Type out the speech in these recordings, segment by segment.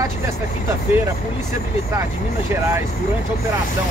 tarde desta quinta-feira, a Polícia Militar de Minas Gerais, durante a Operação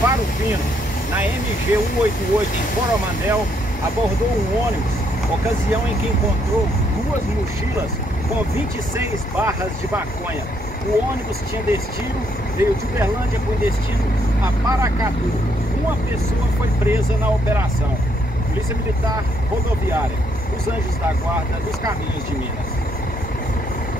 Faro Fino, na MG 188 em Coromandel, abordou um ônibus, ocasião em que encontrou duas mochilas com 26 barras de maconha. O ônibus tinha destino, veio de Uberlândia com destino a Paracatu. Uma pessoa foi presa na operação. Polícia Militar Rodoviária, os Anjos da Guarda dos Caminhos de Minas.